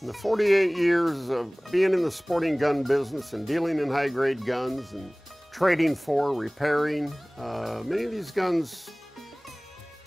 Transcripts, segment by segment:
In the 48 years of being in the sporting gun business and dealing in high grade guns and trading for, repairing, uh, many of these guns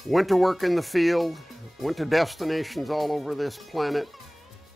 went to work in the field, went to destinations all over this planet,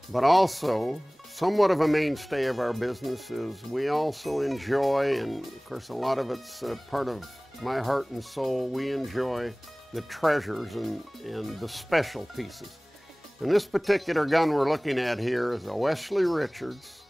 but also somewhat of a mainstay of our business is we also enjoy, and of course a lot of it's part of my heart and soul, we enjoy the treasures and, and the special pieces. And this particular gun we're looking at here is a Westley Richards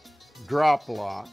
drop lock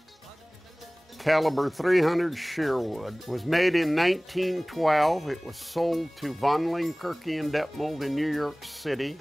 caliber 300 Sherwood. It was made in 1912. It was sold to von Lengerke and Detmold in New York City.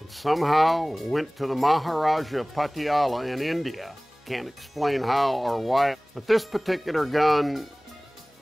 It somehow went to the Maharaja of Patiala in India. Can't explain how or why. But this particular gun,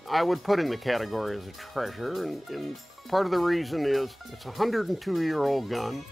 I would put in the category as a treasure. And, and part of the reason is it's a 102 year old gun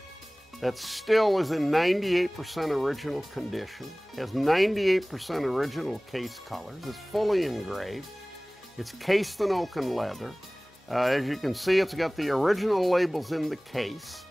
that still is in 98% original condition, has 98% original case colors, it's fully engraved, it's cased in oaken leather. Uh, as you can see, it's got the original labels in the case.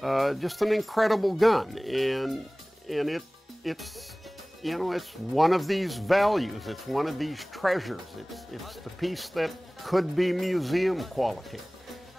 Uh, just an incredible gun, and and it it's you know it's one of these values. It's one of these treasures. It's it's the piece that could be museum quality.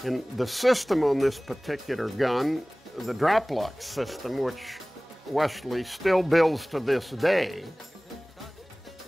And the system on this particular gun the drop lock system, which Westley still builds to this day,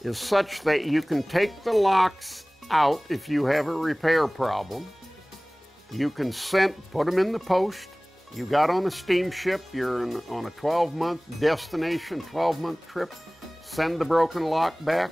is such that you can take the locks out if you have a repair problem. You can send, put them in the post. You got on a steamship, you're in, on a 12 month destination, 12 month trip, send the broken lock back.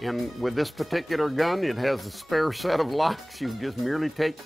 And with this particular gun, it has a spare set of locks. You just merely take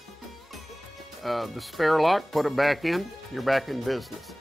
uh, the spare lock, put it back in, you're back in business.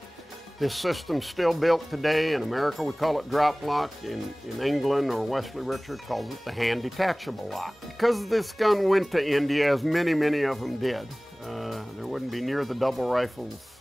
This system's still built today. In America, we call it drop lock. In, in England, or Westley Richard calls it the hand detachable lock. Because this gun went to India, as many, many of them did, uh, there wouldn't be near the double rifles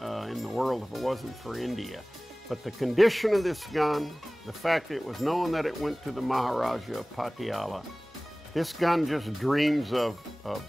uh, in the world if it wasn't for India. But the condition of this gun, the fact it was known that it went to the Maharaja of Patiala, this gun just dreams of, of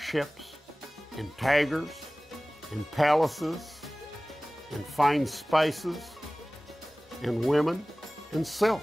ships, and tigers and palaces and fine spices and women and silk.